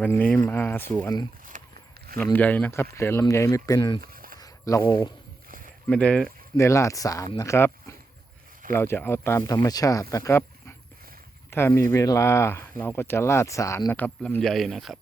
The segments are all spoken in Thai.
วันนี้มาสวนลำไยนะครับ แต่ลำไยไม่เป็นเราไม่ได้ได้ลาดสารนะครับ เราจะเอาตามธรรมชาตินะครับ ถ้ามีเวลาเราก็จะลาดสารนะครับลำไยนะครับ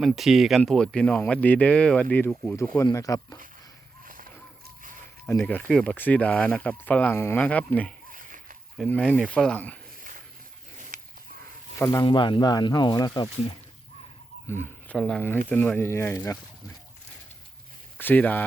มันทีกันโพูดพี่น้องวัดดีเด้อวัดดีทุกขู่ทุกคนนะครับ อันนี้ก็คือบักซีดานะครับ ฝรั่งนะครับนี่เห็นไหมนี่ฝรั่ง ฝรั่งบานบานเฮานะครับนี่อืมฝรั่งให้ต้นไม้ใหญ่ๆนะครับซีดา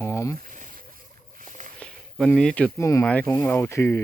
หอม วันนี้จุดมุ่งหมายของเราคือ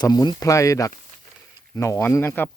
สมุนไพรดักหนอนนะครับ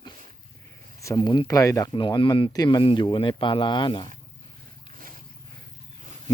สมุนไพรดักหนอนมันที่มันอยู่ในปลาร้าน่ะ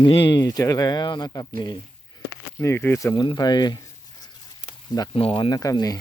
นี่เจอแล้วนะครับ นี่ นี่คือสมุนไพร ดักหนอนนะครับนี่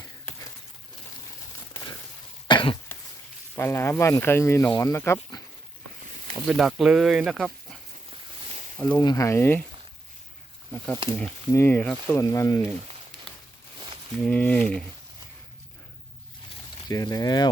ปลาร้าบ้านใครมีหนอนนะครับ เอาไปดักเลยนะครับ เอาลงไหนะครับนี่นี่ครับต้นมันนี่นี่เจอแล้ว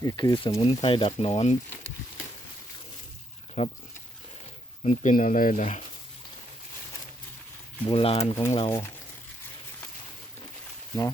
นี่คือสมุนไพรดักหนอน ครับ มันเป็นอะไรล่ะ โบราณของเรา เนาะ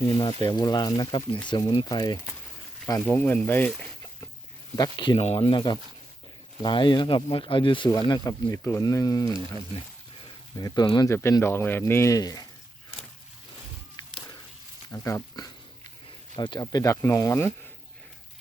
มีมาแต่โบราณนะครับนี่สมุนไพรผ่านผมเอื่นไปดักขี้นอนนะครับ หลายนะครับมักเอาอยู่สวนนะครับนี่ตัวหนึ่งครับนี่นี่ตัวมันจะเป็นดอกแบบนี้นะครับ เราจะเอาไปดักหนอน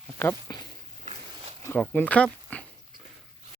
นะครับ ขอบคุณครับ